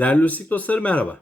Değerli Lusik dostları merhaba.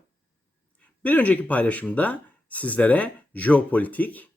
Bir önceki paylaşımda sizlere jeopolitik,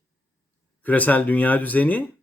küresel dünya düzeni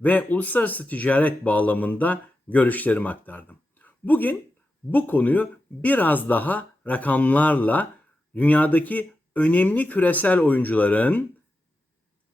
ve uluslararası ticaret bağlamında görüşlerimi aktardım. Bugün bu konuyu biraz daha rakamlarla dünyadaki önemli küresel oyuncuların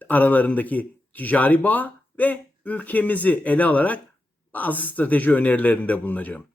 aralarındaki ticari bağ ve ülkemizi ele alarak bazı strateji önerilerinde bulunacağım.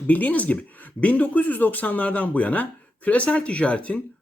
Bildiğiniz gibi 1990'lardan bu yana küresel ticaretin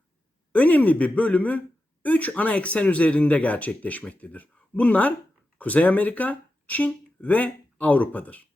önemli bir bölümü 3 ana eksen üzerinde gerçekleşmektedir. Bunlar Kuzey Amerika, Çin ve Avrupa'dır.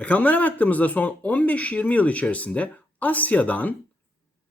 Rakamlara baktığımızda son 15-20 yıl içerisinde Asya'dan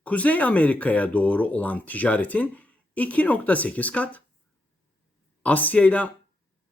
Kuzey Amerika'ya doğru olan ticaretin 2.8 kat, Asya ile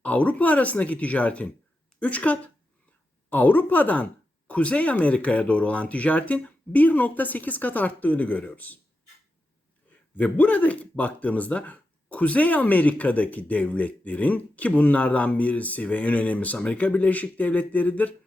Avrupa arasındaki ticaretin 3 kat, Avrupa'dan Kuzey Amerika'ya doğru olan ticaretin 1.8 kat arttığını görüyoruz. Ve burada baktığımızda Kuzey Amerika'daki devletlerin ki bunlardan birisi ve en önemlisi Amerika Birleşik Devletleri'dir.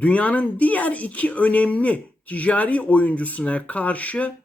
Dünyanın diğer iki önemli ticari oyuncusuna karşı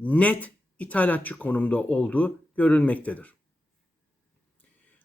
net ithalatçı konumda olduğu görülmektedir.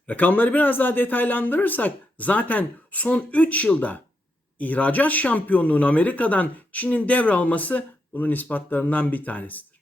Rakamları biraz daha detaylandırırsak zaten son 3 yılda ihracat şampiyonluğunu Amerika'dan Çin'in devralması bunun ispatlarından bir tanesidir.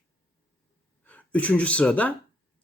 Üçüncü sırada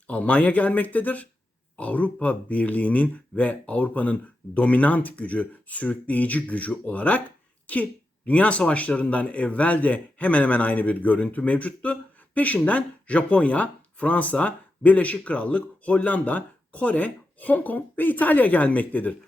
Almanya gelmektedir. Avrupa Birliği'nin ve Avrupa'nın dominant gücü, sürükleyici gücü olarak ki dünya savaşlarından evvel de hemen hemen aynı bir görüntü mevcuttu. Peşinden Japonya, Fransa, Birleşik Krallık, Hollanda, Kore, Hong Kong ve İtalya gelmektedir.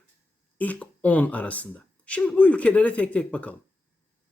İlk 10 arasında. Şimdi bu ülkelere tek tek bakalım.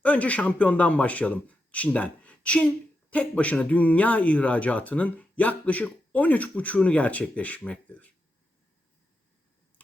Önce şampiyondan başlayalım. Çin'den. Çin tek başına dünya ihracatının yaklaşık 13,5'unu gerçekleşmektedir.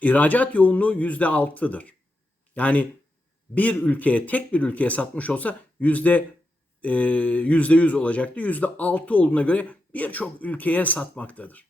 İhracat yoğunluğu %6'dır. Yani bir ülkeye, tek bir ülkeye satmış olsa yüzde e, yüzde yüz olacaktı. Yüzde altı olduğuna göre birçok ülkeye satmaktadır.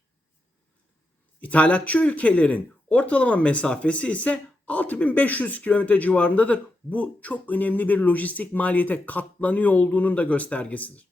İthalatçı ülkelerin ortalama mesafesi ise 6500 kilometre civarındadır. Bu çok önemli bir lojistik maliyete katlanıyor olduğunun da göstergesidir.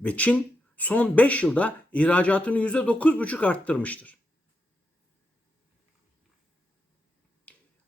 Ve Çin son 5 yılda ihracatını %9,5 arttırmıştır.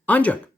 Ancak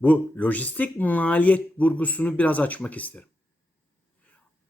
bu lojistik maliyet vurgusunu biraz açmak isterim.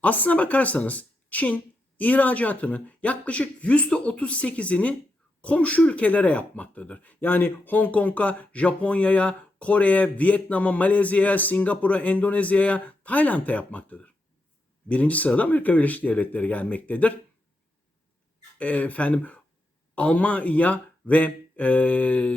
Aslına bakarsanız Çin ihracatının yaklaşık %38'ini komşu ülkelere yapmaktadır. Yani Hong Kong'a, Japonya'ya, Kore'ye, Vietnam'a, Malezya'ya, Singapur'a, Endonezya'ya, Tayland'a yapmaktadır. Birinci sırada Amerika Birleşik Devletleri gelmektedir. Efendim Almanya ve e,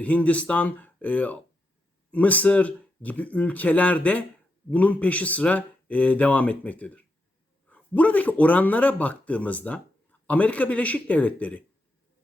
Hindistan, e, Mısır gibi ülkelerde bunun peşi sıra e, devam etmektedir. Buradaki oranlara baktığımızda Amerika Birleşik Devletleri,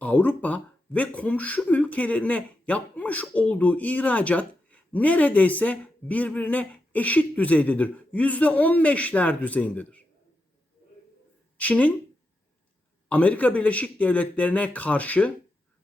Avrupa ve komşu ülkelerine yapmış olduğu ihracat neredeyse birbirine eşit düzeydedir. %15'ler düzeyindedir. Çin'in Amerika Birleşik Devletleri'ne karşı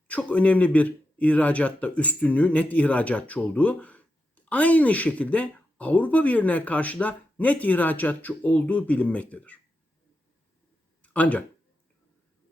çok önemli bir ihracatta üstünlüğü, net ihracatçı olduğu, aynı şekilde Avrupa Birliği'ne karşı da net ihracatçı olduğu bilinmektedir. Ancak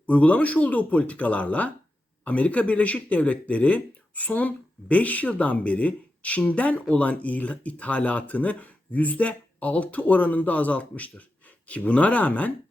uygulamış olduğu politikalarla Amerika Birleşik Devletleri son 5 yıldan beri Çin'den olan ithalatını %6 oranında azaltmıştır. Ki buna rağmen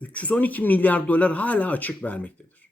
312 milyar dolar hala açık vermektedir.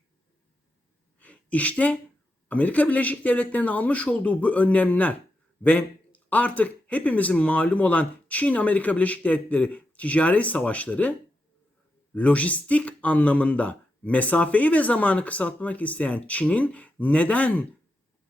İşte Amerika Birleşik Devletleri'nin almış olduğu bu önlemler ve artık hepimizin malum olan Çin-Amerika Birleşik Devletleri ticari savaşları lojistik anlamında mesafeyi ve zamanı kısaltmak isteyen Çin'in neden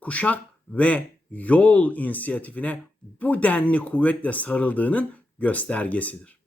kuşak ve yol inisiyatifine bu denli kuvvetle sarıldığının göstergesidir.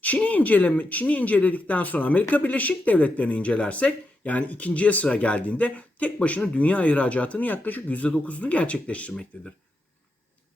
Çin'i inceleme Çin'i inceledikten sonra Amerika Birleşik Devletleri'ni incelersek yani ikinciye sıra geldiğinde tek başına dünya ihracatının yaklaşık %9'unu gerçekleştirmektedir.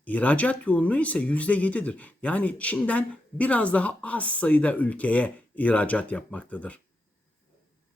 İhracat yoğunluğu ise %7'dir. Yani Çin'den biraz daha az sayıda ülkeye ihracat yapmaktadır.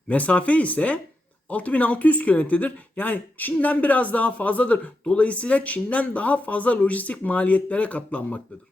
Mesafe ise 6600 kilometredir. Yani Çin'den biraz daha fazladır. Dolayısıyla Çin'den daha fazla lojistik maliyetlere katlanmaktadır.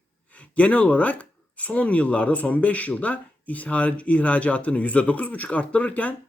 Genel olarak son yıllarda, son 5 yılda ihrac- ihracatını %9,5 arttırırken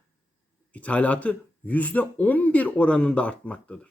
ithalatı %11 oranında artmaktadır.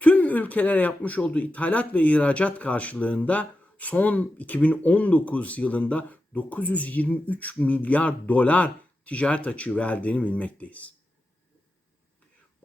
Tüm ülkelere yapmış olduğu ithalat ve ihracat karşılığında son 2019 yılında 923 milyar dolar ticaret açığı verdiğini bilmekteyiz.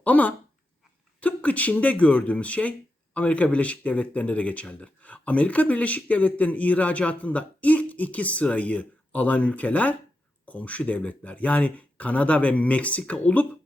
Ama tıpkı Çin'de gördüğümüz şey Amerika Birleşik Devletleri'nde de geçerlidir. Amerika Birleşik Devletleri'nin ihracatında ilk iki sırayı alan ülkeler komşu devletler. Yani Kanada ve Meksika olup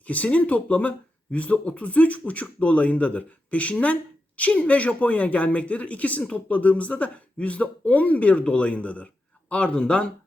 ikisinin toplamı %33,5 dolayındadır. Peşinden Çin ve Japonya gelmektedir. İkisini topladığımızda da %11 dolayındadır. Ardından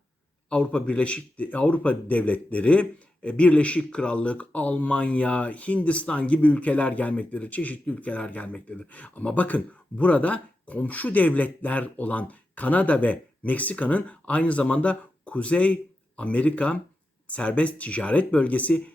Avrupa Birleşik Avrupa devletleri, e, Birleşik Krallık, Almanya, Hindistan gibi ülkeler gelmektedir. Çeşitli ülkeler gelmektedir. Ama bakın burada komşu devletler olan Kanada ve Meksika'nın aynı zamanda Kuzey Amerika Serbest Ticaret Bölgesi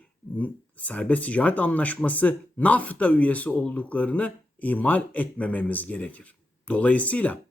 Serbest Ticaret Anlaşması NAFTA üyesi olduklarını ihmal etmememiz gerekir. Dolayısıyla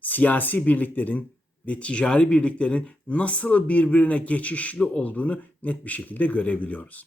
siyasi birliklerin ve ticari birliklerin nasıl birbirine geçişli olduğunu net bir şekilde görebiliyoruz.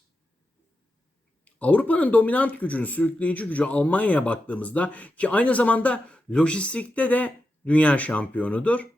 Avrupa'nın dominant gücünün sürükleyici gücü Almanya'ya baktığımızda ki aynı zamanda lojistikte de dünya şampiyonudur.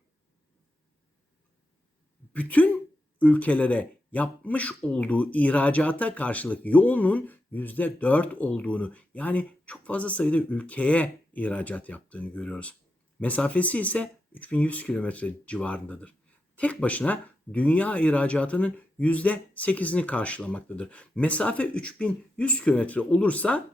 Bütün ülkelere yapmış olduğu ihracata karşılık yoğunluğun %4 olduğunu yani çok fazla sayıda ülkeye ihracat yaptığını görüyoruz. Mesafesi ise 3100 kilometre civarındadır. Tek başına dünya ihracatının %8'ini karşılamaktadır. Mesafe 3100 kilometre olursa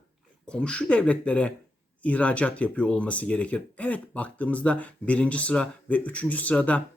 komşu devletlere ihracat yapıyor olması gerekir. Evet baktığımızda birinci sıra ve üçüncü sırada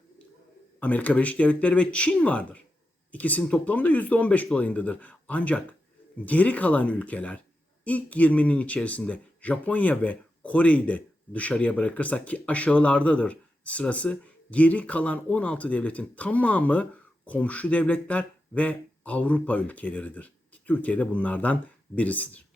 Amerika Birleşik Devletleri ve Çin vardır. İkisinin toplamı da %15 dolayındadır. Ancak geri kalan ülkeler ilk 20'nin içerisinde Japonya ve Kore'yi de dışarıya bırakırsak ki aşağılardadır sırası geri kalan 16 devletin tamamı komşu devletler ve Avrupa ülkeleridir. Ki Türkiye de bunlardan birisidir.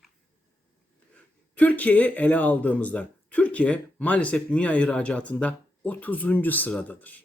Türkiye'yi ele aldığımızda Türkiye maalesef dünya ihracatında 30. sıradadır.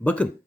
Bakın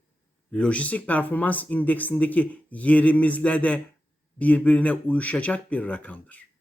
lojistik performans indeksindeki yerimizle de birbirine uyuşacak bir rakamdır.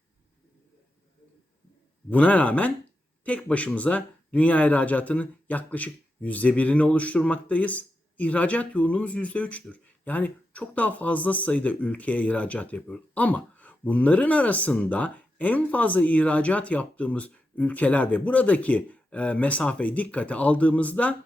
Buna rağmen tek başımıza dünya ihracatının yaklaşık %1'ini oluşturmaktayız. İhracat yoğunluğumuz %3'tür. Yani çok daha fazla sayıda ülkeye ihracat yapıyoruz. Ama bunların arasında en fazla ihracat yaptığımız ülkeler ve buradaki e, mesafeyi dikkate aldığımızda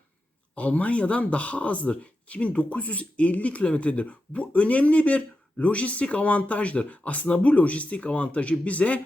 Almanya'dan daha azdır. 2950 kilometredir. Bu önemli bir lojistik avantajdır. Aslında bu lojistik avantajı bize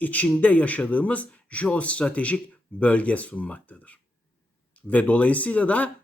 içinde yaşadığımız jeostratejik bölge sunmaktadır. Ve dolayısıyla da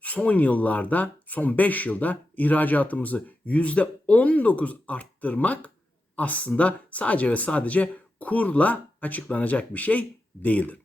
son yıllarda, son 5 yılda ihracatımızı %19 arttırmak aslında sadece ve sadece kurla açıklanacak bir şey değildir.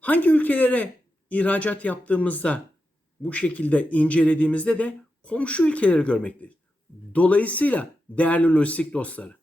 Hangi ülkelere ihracat yaptığımızda bu şekilde incelediğimizde de komşu ülkeleri görmekteyiz. Dolayısıyla değerli lojistik dostları,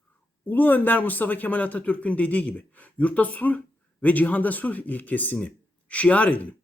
Ulu Önder Mustafa Kemal Atatürk'ün dediği gibi yurtta sulh ve cihanda sulh ilkesini şiar edin.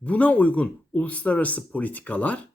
Buna uygun uluslararası politikalar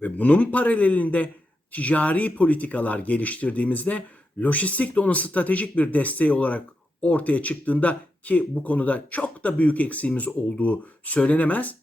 ve bunun paralelinde ticari politikalar geliştirdiğimizde lojistik de onun stratejik bir desteği olarak ortaya çıktığında ki bu konuda çok da büyük eksiğimiz olduğu söylenemez.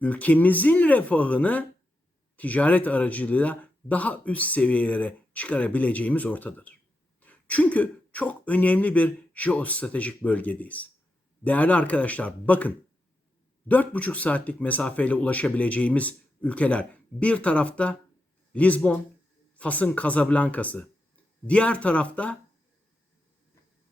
Ülkemizin refahını ticaret aracılığıyla daha üst seviyelere çıkarabileceğimiz ortadadır. Çünkü çok önemli bir jeostratejik bölgedeyiz. Değerli arkadaşlar bakın. 4,5 saatlik mesafeyle ulaşabileceğimiz ülkeler. Bir tarafta Lizbon, Fas'ın Kazablankası, diğer tarafta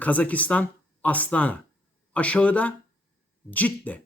Kazakistan, Astana, aşağıda Cidde.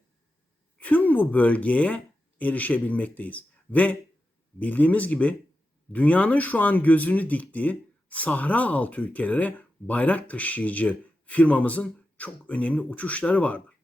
Tüm bu bölgeye erişebilmekteyiz. Ve bildiğimiz gibi dünyanın şu an gözünü diktiği Sahra altı ülkelere bayrak taşıyıcı firmamızın çok önemli uçuşları vardır.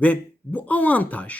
Ve bu avantaj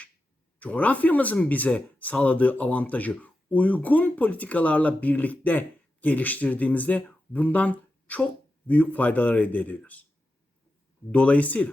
coğrafyamızın bize sağladığı avantajı uygun politikalarla birlikte geliştirdiğimizde bundan çok büyük faydalar elde ediyoruz. Dolayısıyla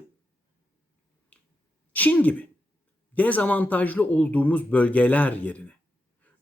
Çin gibi dezavantajlı olduğumuz bölgeler yerine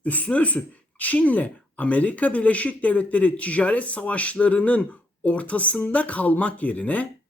üstüne üstlük Çin'le Amerika Birleşik Devletleri ticaret savaşlarının ortasında kalmak yerine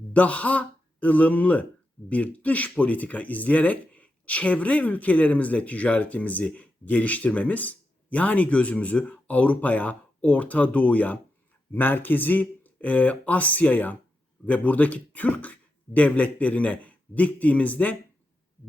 daha ılımlı bir dış politika izleyerek çevre ülkelerimizle ticaretimizi geliştirmemiz yani gözümüzü Avrupa'ya, Orta Doğu'ya, Merkezi e, Asya'ya ve buradaki Türk devletlerine diktiğimizde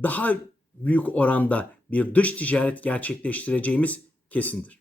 daha büyük oranda bir dış ticaret gerçekleştireceğimiz kesindir.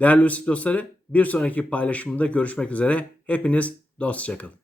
Değerli Yusuf dostları bir sonraki paylaşımda görüşmek üzere. Hepiniz dostça kalın.